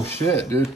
Oh shit, dude.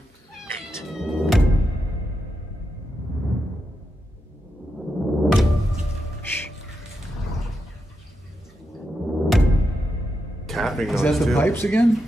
Tapping Is that the too. pipes again?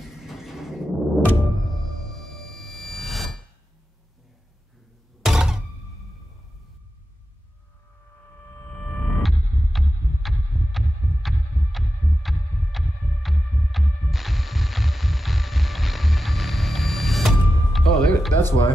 That's why.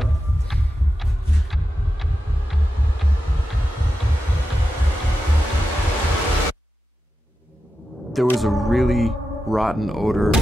There was a really rotten odor.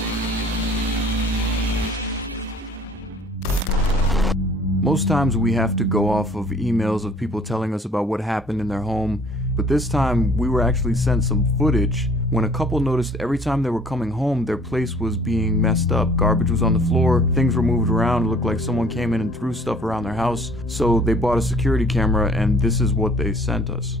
Most times we have to go off of emails of people telling us about what happened in their home, but this time we were actually sent some footage when a couple noticed every time they were coming home their place was being messed up. Garbage was on the floor, things were moved around, it looked like someone came in and threw stuff around their house. So they bought a security camera and this is what they sent us.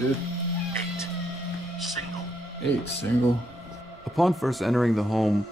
Dude. Eight. Single. Eight single. Upon first entering the home,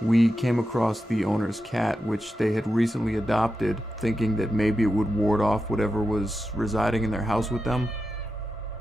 we came across the owner's cat, which they had recently adopted, thinking that maybe it would ward off whatever was residing in their house with them.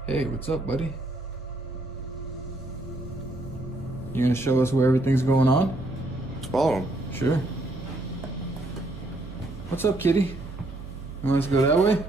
Hey, what's up, buddy? You gonna show us where everything's going on? Let's follow him. Sure. What's up, kitty? You want us to go that way?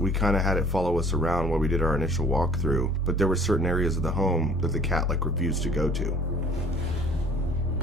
We kind of had it follow us around while we did our initial walkthrough, but there were certain areas of the home that the cat like refused to go to.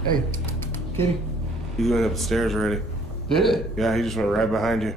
Hey, kitty. He went upstairs already. Did it? Yeah, he just went right behind you.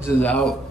This is out.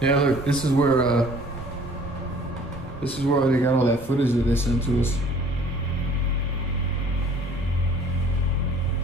Yeah, look, this is where, uh, this is where they got all that footage that they sent to us.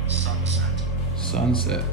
Sunset. Sunset.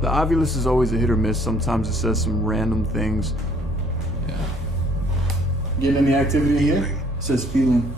The Ovilus is always a hit or miss. Sometimes it says some random things. Yeah. Getting any activity here? It says feeling.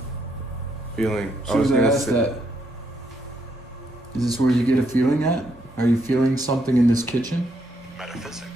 Feeling. As soon as I gonna asked say- that, is this where you get a feeling at? Are you feeling something in this kitchen? Metaphysics.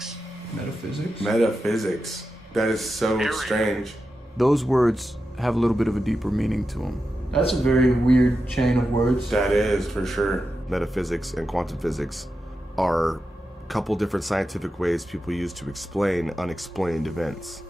Metaphysics? Metaphysics. That is so Area. strange. Those words have a little bit of a deeper meaning to them. That's a very weird chain of words. That is for sure. Metaphysics and quantum physics are a couple different scientific ways people use to explain unexplained events.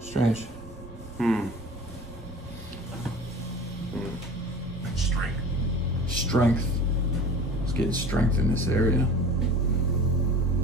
Strange. Hmm. hmm. Strength. Strength. Let's get strength in this area.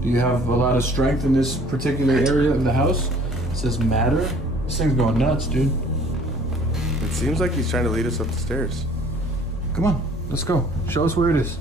Do you have a lot of strength in this particular area of the house? It says matter. This thing's going nuts, dude. It seems like he's trying to lead us up the stairs. Come on, let's go. Show us where it is.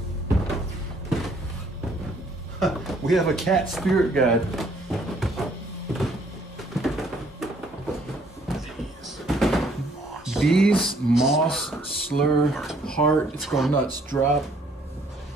we have a cat spirit guide. These. Bees, moss, slur, heart. It's going nuts. Drop.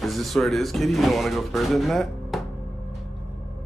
Is this where it is, Kitty? You don't want to go further than that?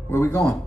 Where are we going?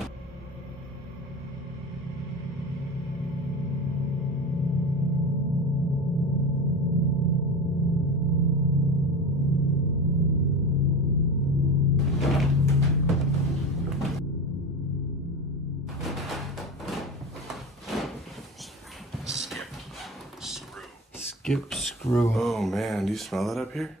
Skip screw. Oh man, do you smell that up here?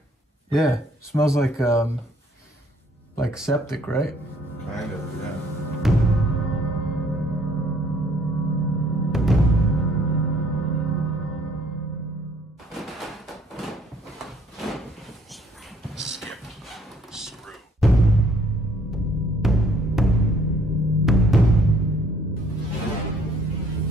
Yeah smells like um, like septic, right? Kind of, yeah.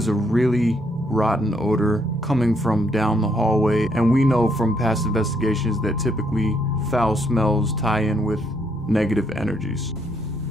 Was a really rotten odor coming from down the hallway, and we know from past investigations that typically foul smells tie in with negative energies.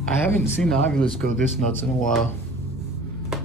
I haven't seen the Ovilus go this nuts in a while.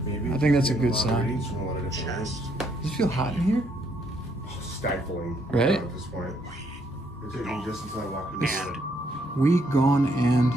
Maybe. I think that's a good sign. readings from a lot of different ways. Does it feel hot in here? Stifling. Right? At this point. It took me just until I walked in the door. We gone and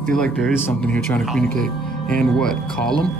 I feel like there is something here trying to communicate. And what? Column?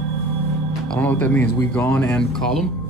I don't know what that means. We gone and column?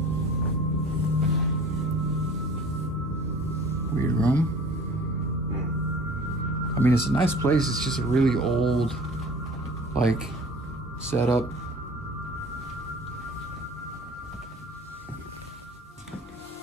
Weird room. I mean, it's a nice place. It's just a really old, like, setup.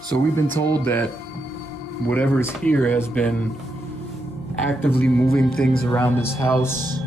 So we've been told that whatever's here has been actively moving things around this house.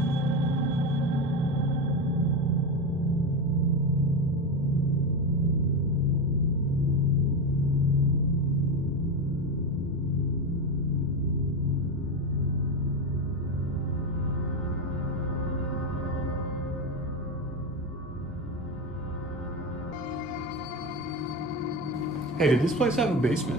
Hey, did this place have a basement?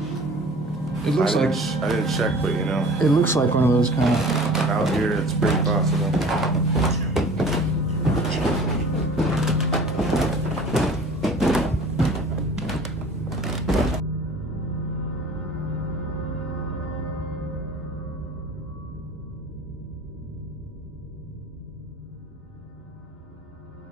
It looks didn't, like I didn't check, but you know, it looks like one of those kind of out here it's pretty possible.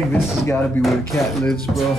Think this has got to be where the cat lives, bro.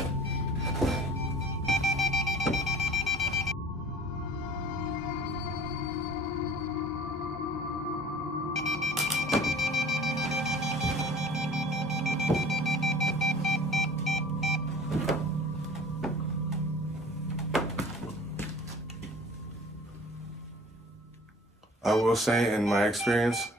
I will say, in my experience,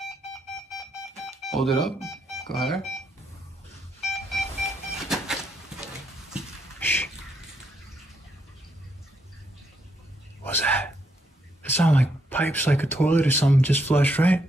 Hold it up. Go higher. Shh. What's that? It sounded like pipes, like a toilet or something just flushed, right?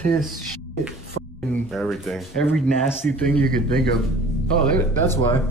Piss, shit, fucking Everything. every nasty thing you could think of. Oh, there- that's why.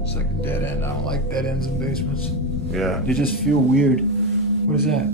It's like a dead end. I don't like dead ends in basements. Yeah. They just feel weird. What is that?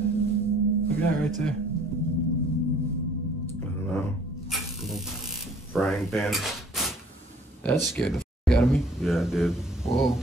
Look at that right there. I don't know. Little frying pan. That scared the f- out of me. Yeah, it did. Whoa.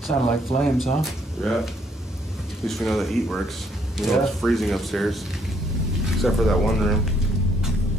Sounded like flames, huh? Yeah. At least we know the heat works. We know Yeah. it's freezing upstairs. Except for that one room.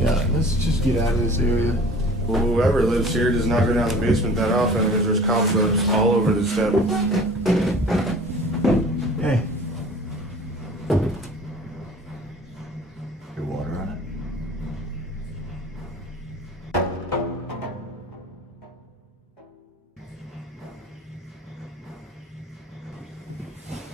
Yeah, let's just get out of this area. Well, whoever lives here does not go down the basement that often because there's cobwebs all over the step.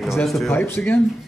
Tapping Is that the too. pipes again?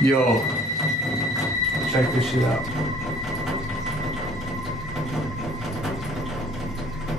Yo, check this shit out.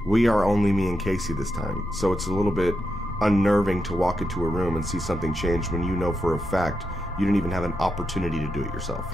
We are only me and Casey this time, so it's a little bit unnerving to walk into a room and see something change when you know for a fact you didn't even have an opportunity to do it yourself.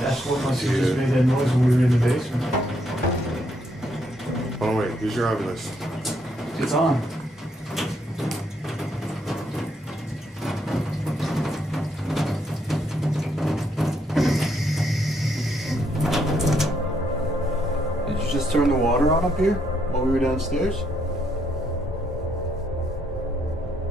That's what have just made that noise when we were in the basement. Oh wait, here's your Ovilus. It's on. Did you just turn the water on up here while we were downstairs?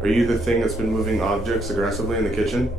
Are you the thing that's been moving objects aggressively in the kitchen?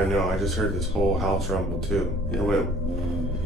I know, I just heard this whole house rumble too. It went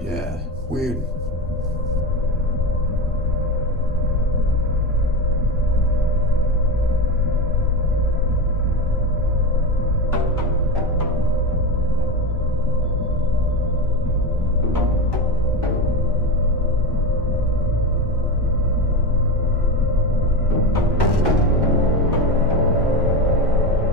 Yeah, weird.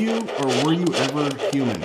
You or were you ever human?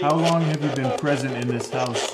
How long have you been present in this house?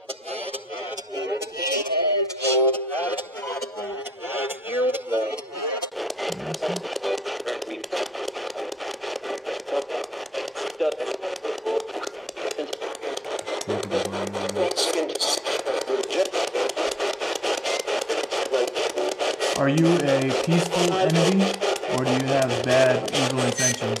Are you a peaceful entity, or do you have bad, evil intentions?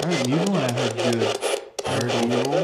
I heard evil and I heard good. I heard evil,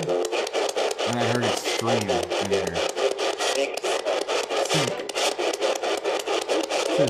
and I heard extreme in here.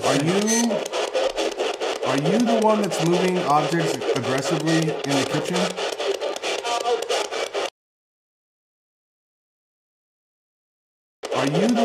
Are you are you the one that's moving objects aggressively in the kitchen?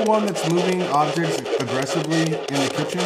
One that's moving objects aggressively in the kitchen?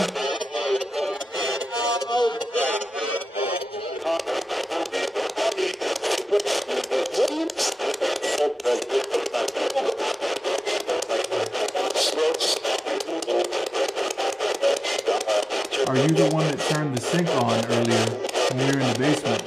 Are you the one that turned the sink on earlier when we were in the basement?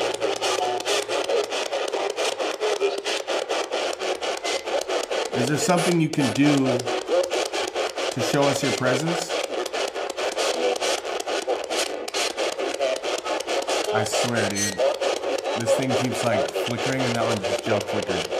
Is there something you can do to show us your presence? I swear, dude. This thing keeps like flickering and that one just flickered.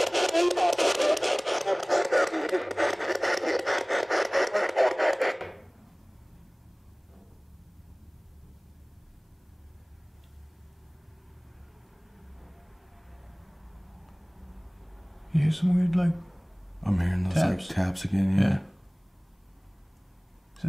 You hear some weird, like, I'm hearing those Taps. like taps again, yeah. Is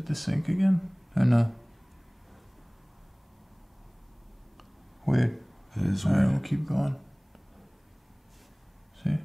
it the sink again? Or no? Weird. It is Alright, we'll keep going. See?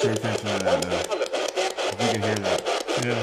Pay attention to that though. If you can hear that. Yeah.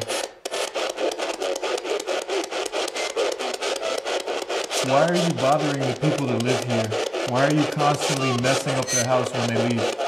Why are you bothering the people that live here? Why are you constantly messing up their house when they leave?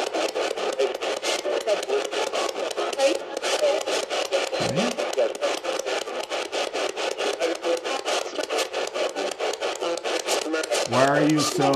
Me? Why are you so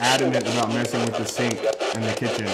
adamant about messing with the sink in the kitchen?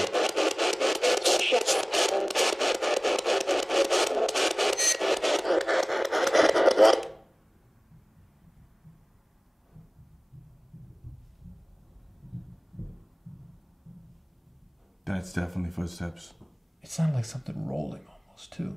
That's definitely footsteps. It sounded like something rolling almost too.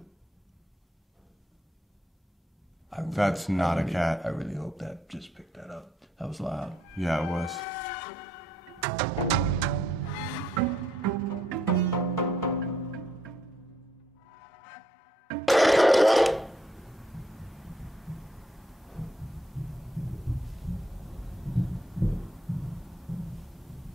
I really- That's not I a really- cat. I really hope that just picked that up. That was loud. Yeah, it was.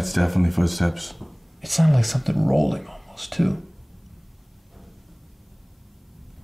That's definitely footsteps. It sounded like something rolling almost too.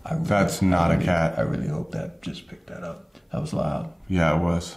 I really- That's not I a really- cat. I really hope that just picked that up. That was loud. Yeah, it was.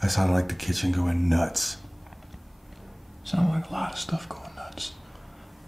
That sounded like the kitchen going nuts. Sounded like a lot of stuff going nuts.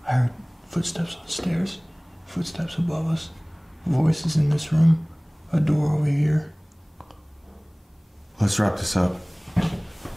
I heard footsteps on the stairs, footsteps above us, voices in this room, a door over here. Let's wrap this up.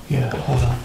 Yeah, hold on.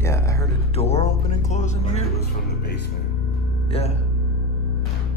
Yeah, I heard a door open and close in Like here. it was from the basement. Yeah.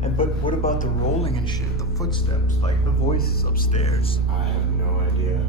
And but what about the rolling and shit? The footsteps, like the voices upstairs. I have no idea.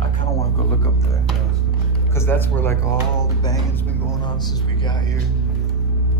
I kind of want to go look up there. Cause that's where like all the banging's been going on since we got here.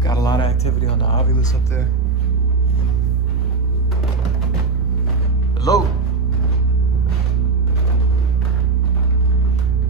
Got a lot of activity on the Ovilus up there.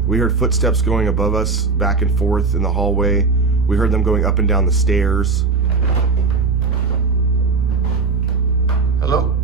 We heard footsteps going above us, back and forth in the hallway. We heard them going up and down the stairs. Hello.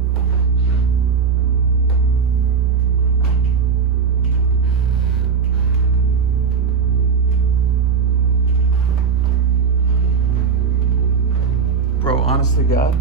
Bro, honest to God,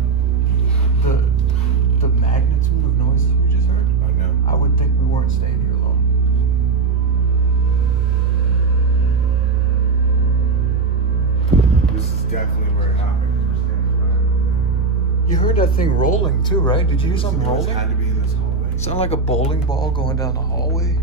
definitely where it happened. 'cause we're standing around. You heard that thing rolling too, right? Did you hear something rolling? Had to be in this hallway. Sound like a bowling ball going down the hallway.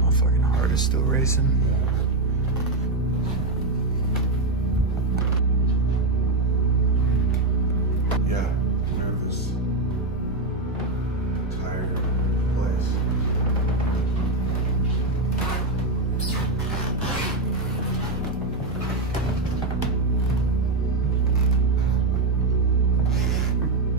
My fucking heart is still racing.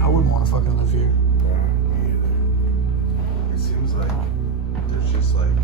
I wouldn't want to fucking live here. Yeah, me either. It seems like there's just like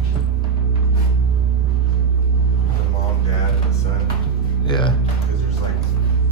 the mom, dad, and the son. Yeah. Because there's like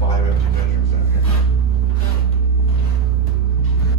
five empty bedrooms out here.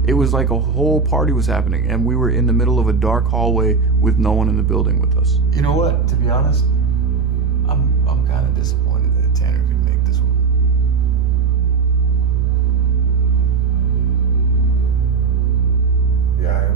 It was like a whole party was happening, and we were in the middle of a dark hallway with no one in the building with us. You know what? To be honest, I'm I'm kind of disappointed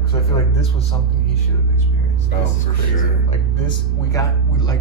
Because I feel like this was something he should have experienced. Oh, this is for crazy. sure. Like this, we got we like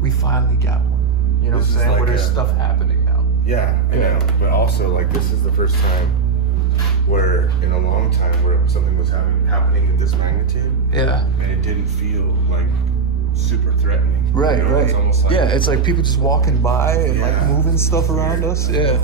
we finally got one. You know This what I'm saying? Where like there's a- stuff happening now. Yeah, I Yeah. know. But also, like, this is the first time where, in a long time, where something was having, happening at this magnitude, Yeah. and it didn't feel like super threatening. Right, You know, right. It's almost like yeah, it's like people just walking by and like moving stuff around us. Yeah.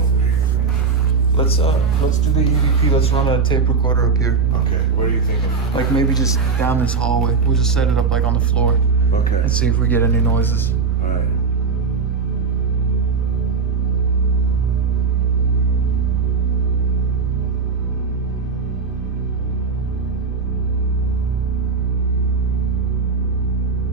Let's uh let's do the EVP. Let's run a tape recorder up here. Okay, what are you thinking? Like maybe just down this hallway. We'll just set it up like on the floor Okay. and see if we get any noises.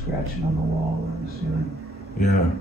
Scratching on the wall or the ceiling. Yeah.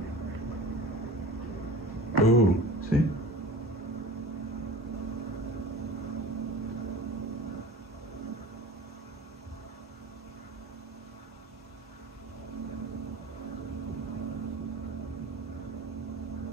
Ooh. See?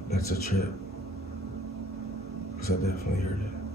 That's a chip. Because I definitely heard it.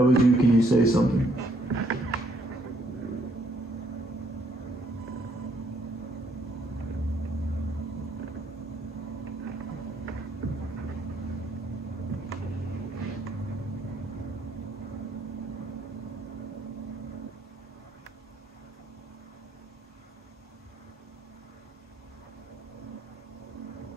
Can you say something?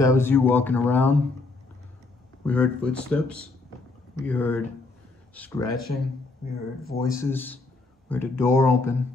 That was you walking around, we heard footsteps, we heard scratching, we heard voices, we heard a door open.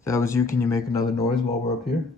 If that was you, can you make another noise while we're up here?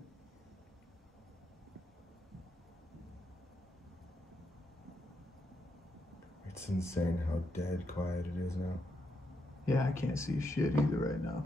It's insane how dead quiet it is now. Yeah, I can't see shit either right now.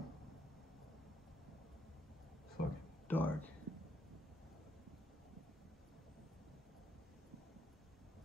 It's fucking dark.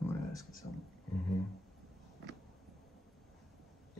I'm gonna ask you something. Mm-hmm.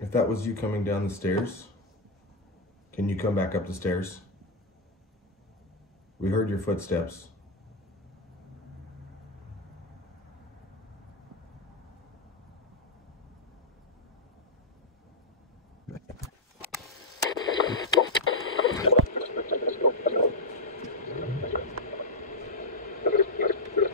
If that was you coming down the stairs, can you come back up the stairs? We heard your footsteps.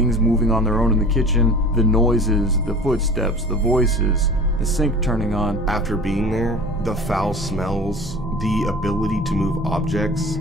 Things moving on their own in the kitchen, the noises, the footsteps, the voices, the sink turning on. After being there, the foul smells, the ability to move objects,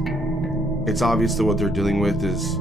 it's obvious that what they're dealing with is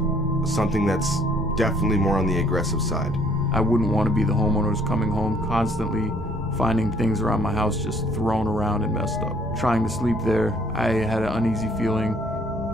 something that's definitely more on the aggressive side. I wouldn't want to be the homeowner who's coming home constantly finding things around my house just thrown around and messed up. Trying to sleep there, I had an uneasy feeling.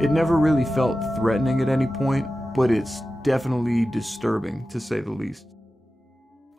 It never really felt threatening at any point, but it's definitely disturbing to say the least.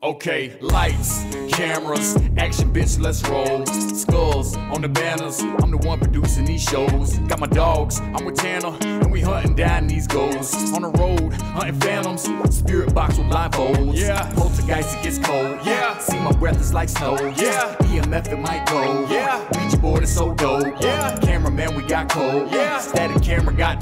Okay, lights, cameras, action, bitch, let's roll. Skulls on the banners, I'm the one producing these shows. Got my dogs, I'm with Tanner, and we hunting down these goals. On the road, hunting phantoms, spirit box with blindfolds. Yeah, poltergeist, it gets cold. Yeah, see my breath is like snow. Yeah, EMF, it might go. Yeah, Ouija board is so dope. Yeah, cameraman, we got cold. Yeah, static camera got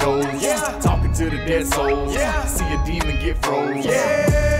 those. Yeah, talking to the dead souls. Yeah, see a demon get froze. Yeah.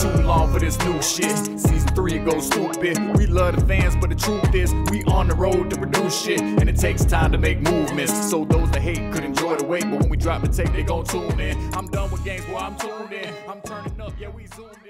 Too long for this new shit. Season three, it goes stupid. We love the fans, but the truth is, we on the road to produce shit, and it takes time to make movements. So those that hate could enjoy the wait, but when we drop the tape, they gon' tune in. I'm done with games, boy, I'm tuned in. I'm turning up, yeah, we zoomed in.